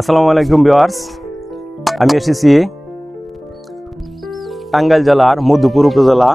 আসসালামু আলাইকুম ভিউয়ার্স। আমি এসেছি টাঙ্গাইল জেলার মধুপুর উপজেলা।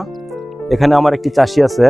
এখানে আমার একটি চাষি আছে।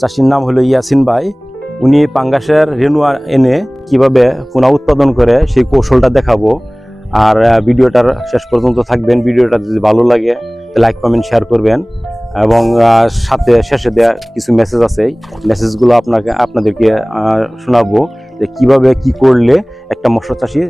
চাষির নাম হলো ইয়াসিন ভাই। উনি পাঙ্গাসের রেনুয়া এনে কীভাবে পোনা উৎপাদন করে সেই কৌশলটা দেখাবো। আর ভিডিওটার শেষ পর্যন্ত থাকবেন। ভিডিওটা যদি ভালো লাগে, লাইক, কমেন্ট, শেয়ার করবেন। এবং সাথে শেষে দেওয়া কিছু মেসেজ আছে। মেসেজগুলো আপনাকে, আপনাদেরকে শোনাবো যে কীভাবে কি করলে একটা মৎস্য চাষি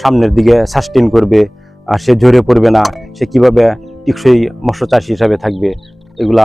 সামনের দিকে সাস্টেন করবে, আর সে ঝরে পড়বে না, সে কীভাবে টিকসই মৎস্য চাষি হিসাবে থাকবে, এগুলা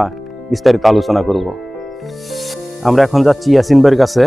বিস্তারিত আলোচনা করব। আমরা এখন যাচ্ছি ইয়াসিন ভাইয়ের কাছে।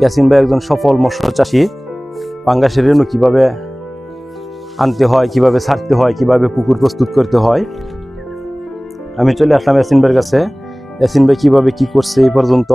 ইয়াসিন ভাই একজন সফল মৎস্য চাষি। পাঙ্গাসের রেণু কীভাবে আনতে হয়, কীভাবে ছাড়তে হয়, কীভাবে পুকুর প্রস্তুত করতে হয়। আমি চলে আসলাম ইয়াসিন ভাইয়ের কাছে। ইয়াসিন ভাই কীভাবে কি করছে এই পর্যন্ত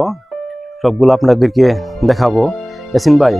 সবগুলো আপনাদেরকে দেখাবো। ইয়াসিন ভাই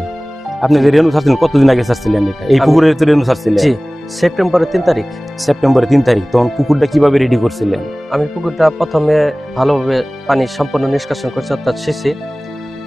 আপনি যে রেণু ছাড়ছিলেন কতদিন আগে ছাড়ছিলেন এটা? এই পুকুরের তো রেণু ছাড়ছিলেন? জি সেপ্টেম্বরের তিন তারিখ। সেপ্টেম্বরের তিন তারিখ তখন পুকুরটা কীভাবে রেডি করছিলেন? আমি পুকুরটা প্রথমে ভালোভাবে পানি সম্পূর্ণ নিষ্কাশন করছি অর্থাৎ শেষে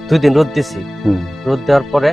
দুই দিন রোদ দিছি। হুম। রোদ দেওয়ার পরে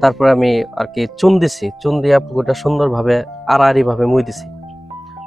তারপরে আমি আর কি চুন দিছি। চুন দিয়া পুকুরটা সুন্দরভাবে আড়াআড়ি ভাবে মুই দিছি।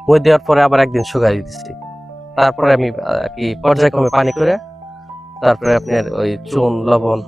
মুই দেওয়ার পরে আবার একদিন শুকাই দিছি। তারপরে আমি আর কি পর্যায়ক্রমে পানি করে তারপরে আপনার ওই চুন লবণ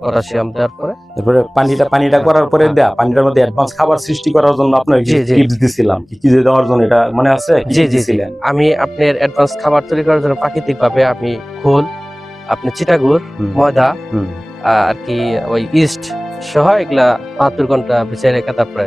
পটাশিয়াম দেওয়ার পরে? তারপরে পানিটা পানিটা করার পরে দেয়া পানিটার মধ্যে অ্যাডভান্স খাবার সৃষ্টি করার জন্য আপনার। টিপস দিছিলাম? কি দেওয়ার জন্য এটা মনে আছে? জি জি আমি আপনার অ্যাডভান্স খাবার তৈরি করার জন্য প্রাকৃতিক ভাবে আমি খোল আপনি চিটাগুড় হুম, ময়দা আর কি ওই ইস্ট সহ এগুলা বাহাত্তর ঘণ্টা ভিজাই রেখে তারপরে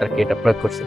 আর কি এটা প্রয়োগ করছি।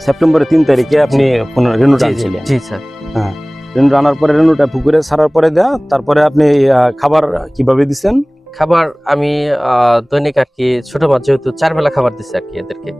সেপ্টেম্বরের তিন তারিখে আপনি পুনঃ রেণুটা জি জি আনছিলেন। জি স্যার। রেণু আনার পরে রেণুটা পুকুরে ছাড়ার পরে দেয়া তারপরে আপনি আহ, খাবার কীভাবে দিচ্ছেন খাবার আমি দৈনিক আর কি ছোট মাছ যেহেতু চার বেলা খাবার দিচ্ছি আর কি এদেরকে।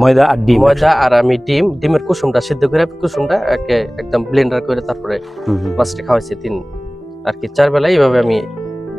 ময়দা আর ডিম ময়দা আর আমি ডিম ডিমের কুসুমটা সিদ্ধ করে কুসুমটা একদম ব্লেন্ডার করে তারপরে। মাছটা খাওয়াইছি তিন আর কি চার বেলা এইভাবে আমি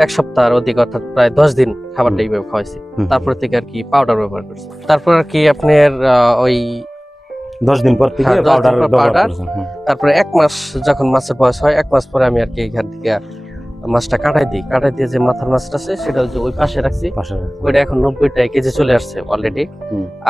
এক সপ্তাহ অধিক অর্থাৎ প্রায় দশ দিন খাবারটা এইভাবে খাওয়াইছি। তারপর থেকে আর কি পাউডার ব্যবহার করছি। তারপর আর কি আপনার ওই দশ দিন পর থেকে হ্যাঁ, পাউডার তারপরে এক মাস যখন মাছের বয়স হয় এক মাস পরে আমি আর কি এখান থেকে মাছটা কাটাই দিই কাটাই দিয়ে যে মাথার মাছটা আছে সেটা হচ্ছে ওই পাশে রাখছি। ওইটা এখন নব্বই টাকা কেজি চলে আসছে অলরেডি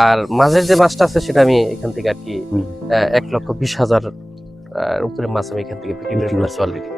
আর মাঝের যে মাছটা আছে সেটা আমি এখান থেকে আর কি এক লক্ষ বিশ হাজার উপরে মাছ আমি এখান থেকে বিক্রি করে ফেলেছি অলরেডি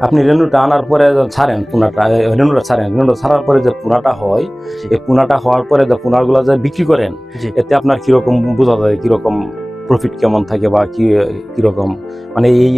আপনি রেণুটা আনার পরে ছাড়েন পুনাটা এ, রেণুটা ছাড়েন রেণুটা ছাড়ার পরে যে পুনাটা হয় এই পুনাটা হওয়ার পরে যে পুনাগুলো যে বিক্রি করেন এতে আপনার কীরকম বোঝা যায় কীরকম প্রফিট কেমন থাকে বা কি কীরকম মানে এই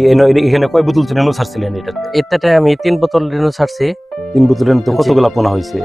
এখানে কয় বোতল রেণু ছাড়ছিলেন এটা এটাতে আমি তিন বোতল রেনু ছাড়ছি। তিন বোতল রেণু তো। কতগুলা পোনা হয়েছে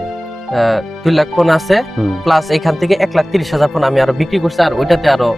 দুই লাখ পোনা আছে প্লাস এখান থেকে এক লাখ তিরিশ হাজার পোনা আমি আরও বিক্রি করছি আর ওইটাতে আরও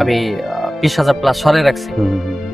আমি বিশ হাজার প্লাস সরে রাখছি।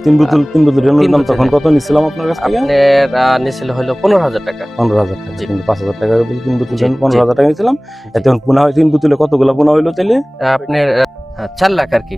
তিন বোতল তিন বোতল রেণুর দাম তখন। কত নিছিলাম আপনার কাছ থেকে? আপনার আহ, নিছিল হলো পনেরো হাজার টাকা। পনেরো হাজার টাকা কিন্তু পাঁচ হাজার টাকা তিন বোতল পনেরো হাজার টাকা নিয়েছিলাম এতে পুনা হয় তিন বোতলে কতগুলা পোনা হইল তাইলে? আপনার আহ, চার লাখ আর কি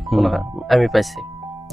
আমি পাইছি।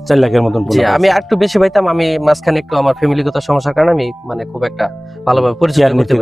চার লাখের মতন জি আমি একটু বেশি পাইতাম আমি মাঝখানে একটু আমার ফ্যামিলিগত সমস্যার কারণে আমি মানে খুব একটা ভালোভাবে পরিচয় করতে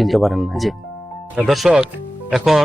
নিতে পারিনি। না জি। দর্শক এখন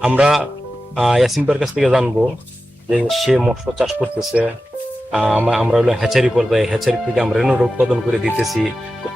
আমরা আহ, ইয়াসিন ভাইয়ের কাছ থেকে জানব যে সে মৎস্য চাষ করতেছে আমরা হলো হ্যাচারি পর্যায়ে হ্যাচারি থেকে আমরা রেনুর উৎপাদন করে দিতেছি।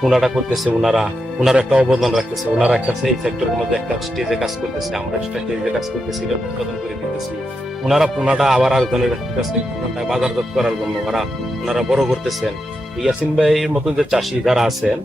ওনারা করতেছে ওনারা ওনারা একটা অবদান রাখতেছে। ওনারা একটা এই সেক্টরের মধ্যে একটা স্টেজে কাজ করতেছে, আমরা একটা স্টেজে কাজ করতেছি উৎপাদন করে দিতেছি। ওনারা পোনাটা আবার আরেকজনের কাছে পোনাটা বাজারজাত করার জন্য। ওরা ওনারা বড় করতেছেন। ইয়াসিন ভাইয়ের মতন যে চাষি যারা আছেন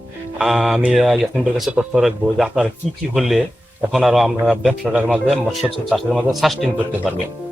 আমি ইয়াসিন ভাইয়ের কাছে প্রশ্ন রাখব যে আপনারা কি কি হলে এখন আরও আমরা ব্যবসাটার মাঝে, মৎস্য চাষের মাঝে সাস্টেন করতে পারবেন।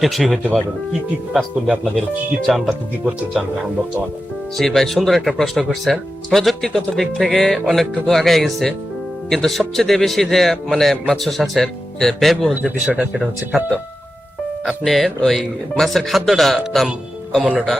টেকসই কি কি কাজ করলে আপনাদের কি কি চান বা কি কি করতে চান এখন বর্তমানে? জি ভাই, সুন্দর একটা প্রশ্ন প্রযুক্তিগত দিক থেকে অনেকটুকু আগে গেছে, কিন্তু সবচেয়ে বেশি যে মানে মৎস্য চাষের যে ব্যয়বহুল যে বিষয়টা, সেটা হচ্ছে খাদ্য। আপনার ওই মাছের খাদ্যটা দাম কমানোটা,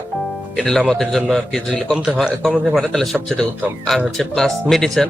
এটা আমাদের জন্য আর কি যদি কমতে হয়, কমাতে পারে, তাহলে সবচেয়ে উত্তম। আর হচ্ছে প্লাস মেডিসিন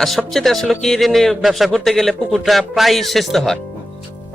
আর সবচেয়ে আসলে কি ঋণে ব্যবসা করতে গেলে পুকুরটা প্রায় সেচতে হয়।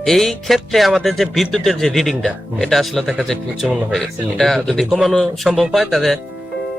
এই ক্ষেত্রে আমাদের যে বিদ্যুতের যে রিডিংটা। এটা আসলে দেখা যায় উচ্চমূল্য হয়ে গেছে এটা যদি কমানো সম্ভব হয় তাহলে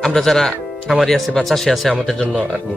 আমরা যারা খামারি আছে বা চাষি আছে আমাদের জন্য আর কি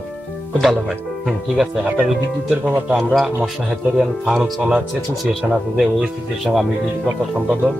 খুব ভালো হয়। ঠিক আছে। আপনার বিদ্যুতের ব্যাপারটা আমরা মশা হেতারিয়ান ফার্ম ওনার অ্যাসোসিয়েশন আছে যে ওই অ্যাসোসিয়েশন আমি বিদ্যুৎ সম্পাদক।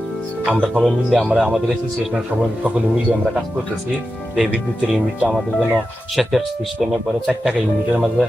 আমরা সবাই মিলে আমরা আমাদের অ্যাসোসিয়েশনের সবাই সকলে মিলে আমরা কাজ করতেছি যে বিদ্যুতের ইউনিটটা আমাদের জন্য সেচের সিস্টেমে পরে চার টাকা ইউনিটের মাঝে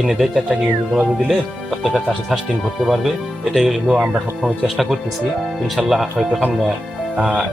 এনে দেয়। চার টাকা ইউনিটের মাঝে দিলে প্রত্যেকটা চাষি সাস্টেন করতে পারবে। এটাই হলো আমরা সবসময় চেষ্টা করতেছি। ইনশাল্লাহ হয়তো সামনে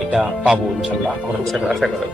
এটা পাবো ইনশাল্লাহ। আমরা আশা করি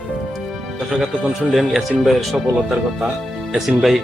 দর্শক এতক্ষণ শুনলেন ইয়াসিন ভাইয়ের সফলতার কথা। ইয়াসিন ভাই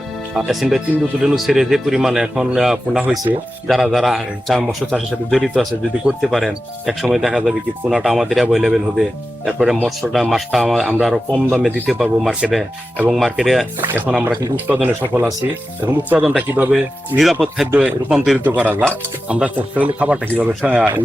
ইয়াসিন ভাই তিন বোতলের ছেড়ে যে পরিমাণে এখন পোনা হয়েছে, যারা যারা চা মৎস্য চাষের সাথে জড়িত আছে, যদি করতে পারেন এক সময় দেখা যাবে কি পোনাটা আমাদের অ্যাভেলেবেল হবে। তারপরে মৎস্যটা, মাছটা আমরা আরও কম দামে দিতে পারব মার্কেটে এবং মার্কেটে এখন আমরা কিন্তু উৎপাদনে সফল আছি। এখন উৎপাদনটা কীভাবে নিরাপদ খাদ্যে রূপান্তরিত করা যায়, আমরা চেষ্টা করি খাবারটা কীভাবে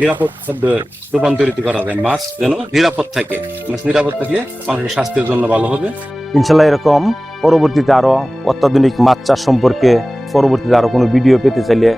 নিরাপদ খাদ্যে রূপান্তরিত করা যায়, মাছ যেন নিরাপদ থাকে। মাছ নিরাপদ থাকলে মানুষের স্বাস্থ্যের জন্য ভালো হবে। ইনশাল্লাহ এরকম পরবর্তীতে আরও অত্যাধুনিক মাছ চাষ সম্পর্কে পরবর্তীতে আরও কোনো ভিডিও পেতে চাইলে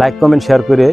লাইক কমেন্ট শেয়ার করে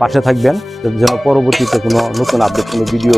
পাশে থাকবেন, যেন পরবর্তীতে কোনো নতুন আপডেট কোনো ভিডিও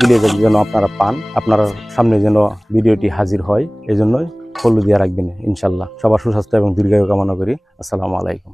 দিলে যেন আপনারা পান, আপনার সামনে যেন ভিডিওটি হাজির হয় এই জন্যই ফলো দিয়ে রাখবেন ইনশাল্লাহ। সবার সুস্বাস্থ্য এবং দীর্ঘায়ু কামনা করি। আসসালামু আলাইকুম।